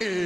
It's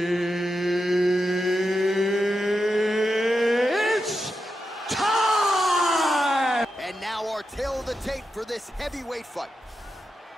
time! And now our tale of the tape for this heavyweight fight.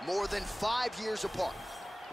More than five years apart,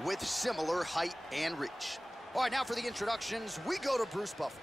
with similar height and reach. All right, now for the introductions, we go to Bruce Buffer.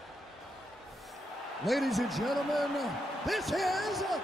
Ladies and gentlemen, this is the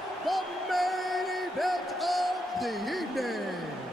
main event of the evening.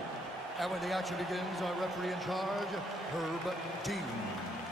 And when the action begins, our referee in charge, Herb Dean.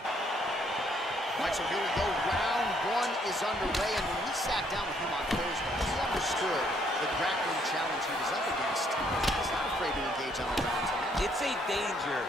All right, so here we go. Round one is underway, and when we sat down with him on Thursday, he understood the grappling challenge he was up against. He's not afraid to engage on the ground tonight. It's a danger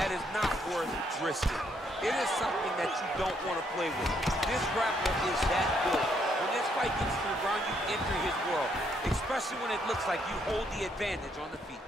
that is not worth risking. It is something that you don't want to play with. This grappler is that good. When this fight gets to the ground, you enter his world, especially when it looks like you hold the advantage on the feet.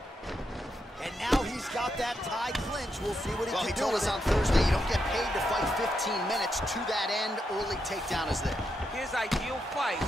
And now he's got that tie clinch. We'll see what he Well, can he do. told us on Thursday you don't get paid to fight 15 minutes. To that end, early takedown is there. His ideal fight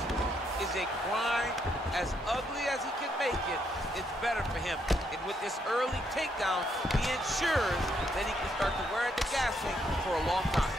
is a grind as ugly as he can make it. It's better for him. And with this early takedown, he ensures that he can start to wear at the gas tank for a long time.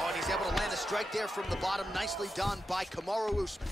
Oh, and he's able to land a strike there from the bottom. Nicely done by Kamaru Usman.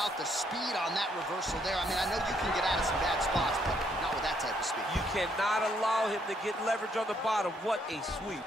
About the speed on that reversal there? I mean, I know you can get out of some bad spots, but not with that type of speed. You cannot allow him to get leverage on the bottom. What a sweep.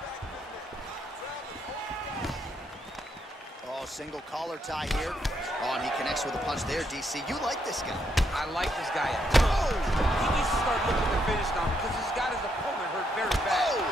Oh, single collar tie here. Oh, and he connects with a punch there, DC. You like this guy. I like this guy. Oh! He needs to start looking to finish now because he's got his opponent hurt very bad. Oh!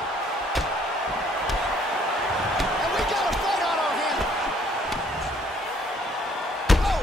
And we got a fight on our hands. Oh!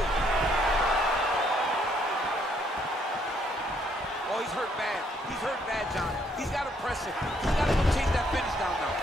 Oh, he's hurt bad. He's hurt bad, John. He's got to press it. He's got to go chase that finish down now.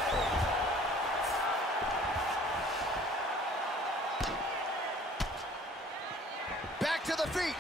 Back to the feet.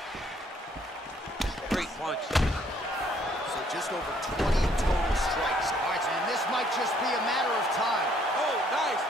Great punch. So just over 20 total strikes. All right, and this might just be a matter of time. Oh, nice.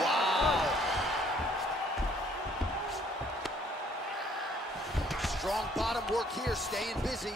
Wow. Strong bottom work here, staying busy.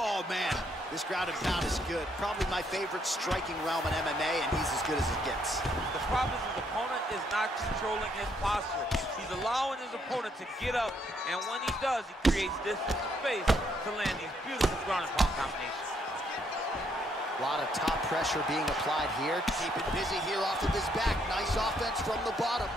Oh, man. This ground and pound is good. Probably my favorite striking realm in MMA, and he's as good as it gets. The problem is his opponent is not controlling his posture. He's allowing his opponent to get up, and when he does, he creates distance and space to land these beautiful ground and pound combinations. A lot of top pressure being applied here. Keeping busy here off of his back. Nice offense from the bottom.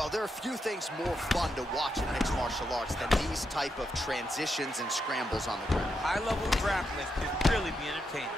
Well, there are a few things more fun to watch in mixed martial arts than these type of transitions and scrambles on the ground. High-level grappling can really be entertaining.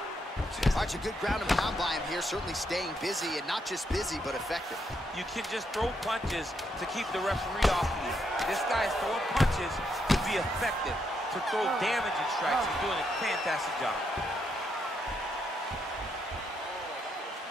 All right, a good ground and pound by him here, certainly staying busy, and not just busy, but effective. You can just throw punches to keep the referee off you. This guy is throwing punches to be effective, to throw oh. damaging strikes. He's doing a fantastic job.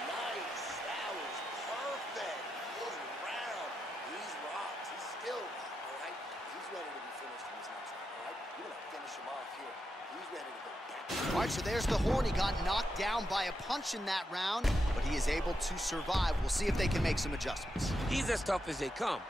Nice. That was perfect. He's around. He's rocked. He's still rocked, all right? He's ready to be finished in this next round, all right? You're going to finish him off here. He's ready to go back. All right, so there's the horn. He got knocked down by a punch in that round, but he is able to survive. We'll see if they can make some adjustments. He's as tough as they come.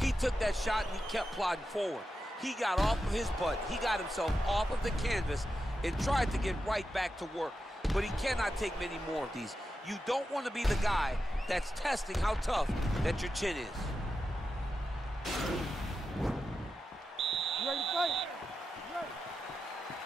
He took that shot and he kept plodding forward. He got off of his butt. He got himself off of the canvas and tried to get right back to work. But he cannot take many more of these. You don't want to be the guy that's testing how tough that your chin is.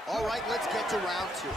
All right, let's get to round two.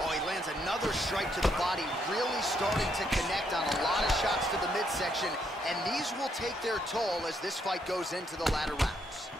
Oh, he lands another strike to the body, really starting to connect on a lot of shots to the midsection, and these will take their toll as this fight goes into the latter rounds.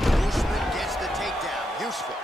Usman gets the takedown, useful.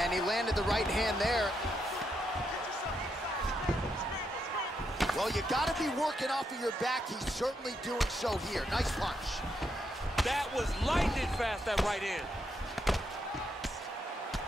And he landed the right hand there. Well, you gotta be working off of your back. He's certainly doing so here. Nice punch. That was lightning fast, that right hand.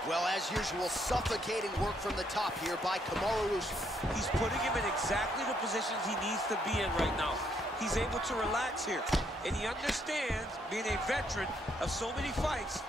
Well, as usual, suffocating work from the top here by Kamaru Usman. He's putting him in exactly the positions he needs to be in right now. He's able to relax here. And he understands, being a veteran of so many fights,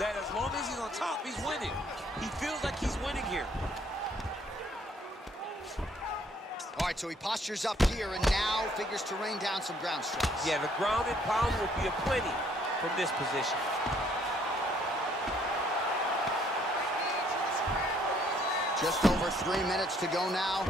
that as long as he's on top, he's winning. He feels like he's winning here. All right, so he postures up here and now figures to rain down some ground strikes. Yeah, the ground and pound will be a plenty from this position. Just over three minutes to go now.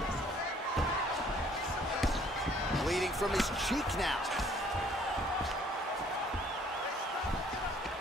Bleeding from his cheek now.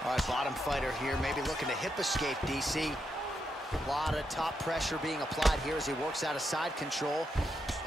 All right, bottom fighter here, maybe looking to hip escape, DC. A lot of top pressure being applied here as he works out of side control.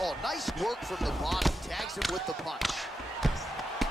Oh, nice work from the bottom. Tags him with the punch.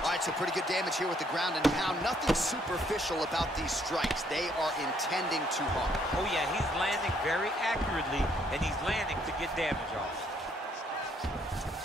All right, so pretty good damage here with the ground and pound. Nothing superficial about these strikes. They are intending to harm. Oh, yeah, he's landing very accurately, and he's landing to get damage off.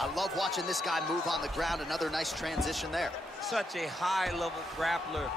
I love watching this guy move on the ground. Another nice transition there. Such a high-level grappler.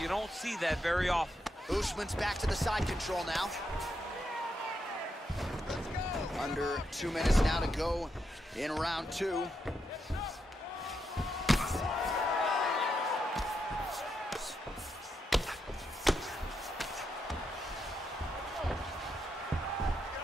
You don't see that very often. Usman's back to the side control now. Under two minutes now to go in round two.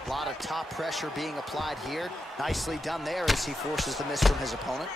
A lot of top pressure being applied here. Nicely done there as he forces the miss from his opponent.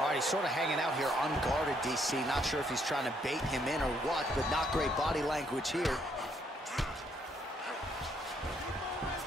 All right, he's sort of hanging out here unguarded, DC. Not sure if he's trying to bait him in or what, but not great body language here.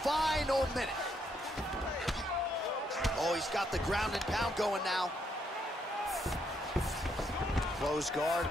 Final minute. Oh, he's got the ground and pound going now. Close guard.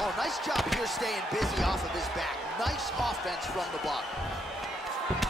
Oh, nice job here staying busy off of his back. Nice offense from the bottom.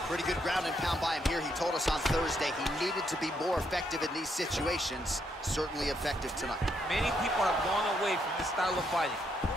Pretty good ground and pound by him here. He told us on Thursday he needed to be more effective in these situations. Certainly effective tonight. Many people have gone away from this style of fighting.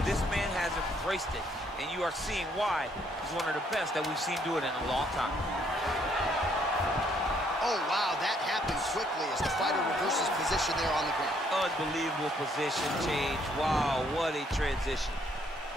This man has embraced it, and you are seeing why he's one of the best that we've seen do it in a long time. Oh, wow, that happened quickly as the fighter reverses position there on the ground. Unbelievable position change. Wow, what a transition.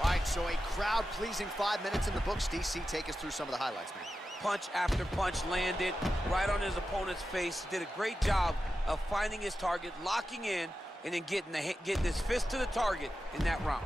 All right, so a crowd-pleasing five minutes in the books. DC, take us through some of the highlights, man. Punch after punch landed right on his opponent's face. Did a great job of finding his target, locking in, and then getting, the, getting his fist to the target in that round.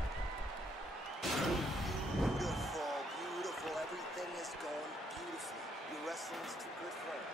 Beautiful, beautiful. Everything is going beautifully. Your wrestling's too good for him.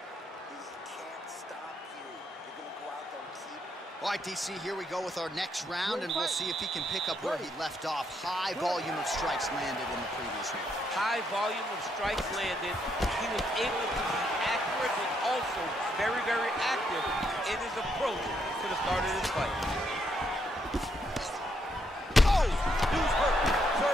He can't stop you. You're gonna go out there and keep All right, DC, here we go with our next round, and we'll see if he can pick up where he left off. High volume of strikes landed in the previous round. High volume of strikes landed. He was able to be accurate, but also very, very active in his approach to the start of this fight.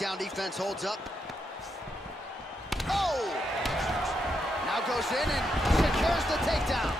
Takedown defense holds up. Oh! Now goes in and secures the takedown.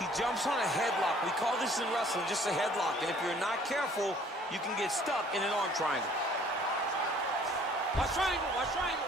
He jumps on a headlock. We call this in wrestling just a headlock. And if you're not careful, you can get stuck in an arm triangle. Watch triangle, watch triangle.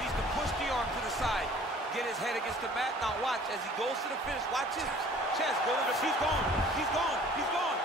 Needs to push the arm to the side. Get his head against the mat. Now watch as he goes to the finish. Watch his chest go to the. He's gone. He's gone. He's gone.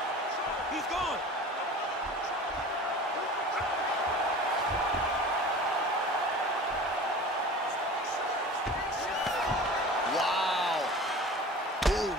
He's gone.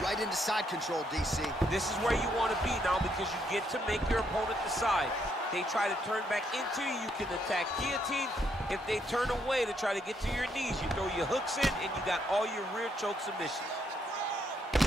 Right into side control, DC. This is where you want to be now because you get to make your opponent decide. They try to turn back into you, you can attack guillotine. If they turn away to try to get to your knees, you throw your hooks in and you got all your rear choke submissions.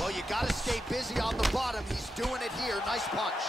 Well, you got to stay busy on the bottom. He's doing it here. Nice punch.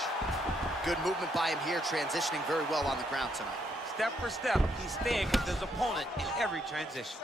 Good movement by him here, transitioning very well on the ground tonight. Step for step, he's staying with his opponent in every transition.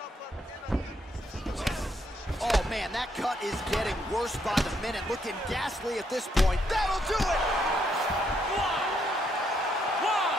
Oh, man, that cut is getting worse by the minute. Looking ghastly at this point. That'll do it! Wow! Wow!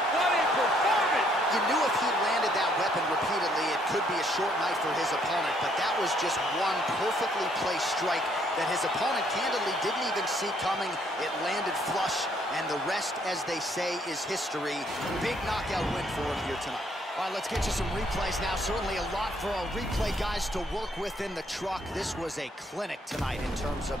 What a performance! You knew if he landed that weapon repeatedly, it could be a short night for his opponent, but that was just one perfectly placed strike that his opponent candidly didn't even see coming. It landed flush, and the rest, as they say, is history. Big knockout win for him here tonight. All right, let's get you some replays now. Certainly a lot for our replay guys to work with in the truck. This was a clinic tonight in terms of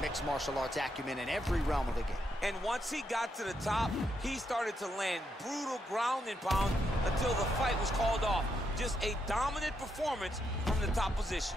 mixed martial arts acumen in every realm of the game. And once he got to the top, he started to land brutal ground and pound until the fight was called off. Just a dominant performance from the top position.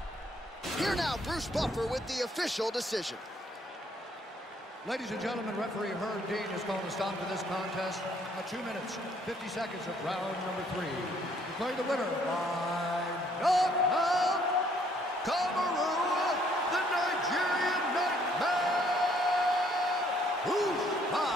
Here now, Bruce Buffer with the official decision. Ladies and gentlemen, referee Herb Dean has called a stop to this contest at 2 minutes, 50 seconds of round number three. Declaring the winner by knockout, Kamaru, the Nigerian Nightmare, Usman.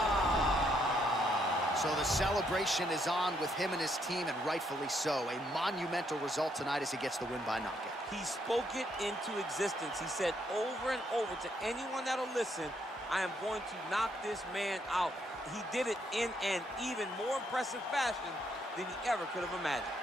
So the celebration is on with him and his team, and rightfully so. A monumental result tonight as he gets the win by knockout. He spoke it into existence. He said over and over to anyone that'll listen, I am going to knock this man out. He did it in an even more impressive fashion than he ever could have imagined.